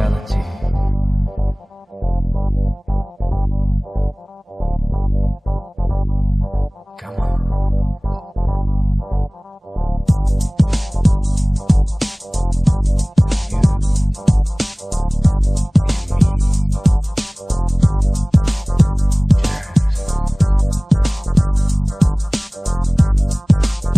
sensuality.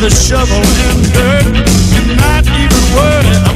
the shovel and dirt. You're not even worried.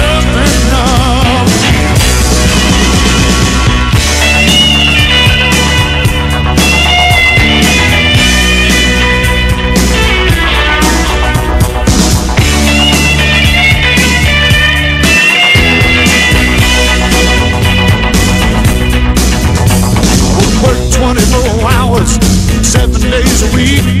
misery.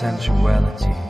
Sensuality